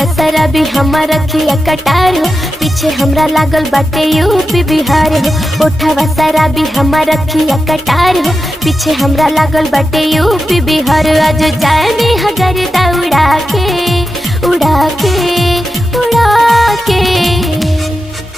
शराबी हमर रखिया कटार हो। पीछे हमरा लागल बाटे यूपी, बिहार हो। ओठवा शराबी हमर रखिया कटार हो। पीछे हमरा लागल बाटे यूपी, बिहार आज जाए में हगर उड़ा के उड़ा के उड़ा के।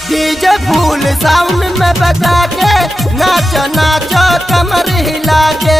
डीजे फूल साउंड में बजा के नाच नाच, कमर हिला के।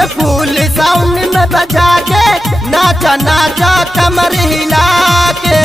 डीजे फूल साउंड में बजा के नाचा नाचा कमर हिला के।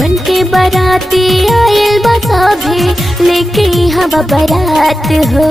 बन के बाराती आयल बसाभे लेके यहाँ बारात हो।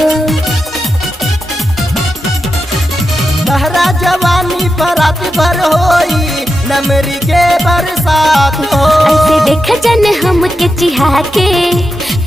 लहरा जवानी बरात भर होई नमरी के बरसात हो। ऐसे देख जन हम के चिहा के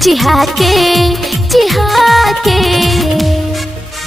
चिहा के चिहा के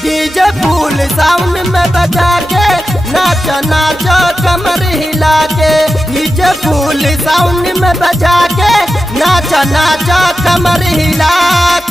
डीजे फूल साउंड में बजा के नाच नाच कमर हिला के डीजे फूल साउंड में बजा के नाच नाच कमर हिला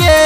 के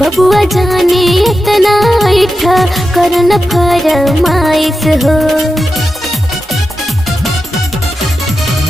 बबुआ जाने इतना ऐठा करन फरमाइश हो।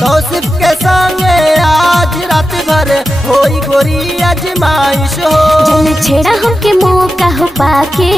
तौसिफ के संगे आज रात भर होई गोरी अजमाइश हो। जन छेड़ा हमके मौका हो पाके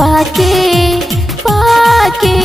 पाके पाके।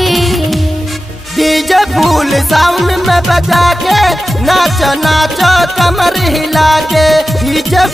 डीजे फूल साउंड में बजा के नाच नाच कमर हिला के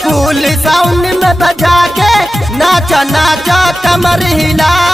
फूल साउंड में बजा के नाचा नाचा कमर हिला।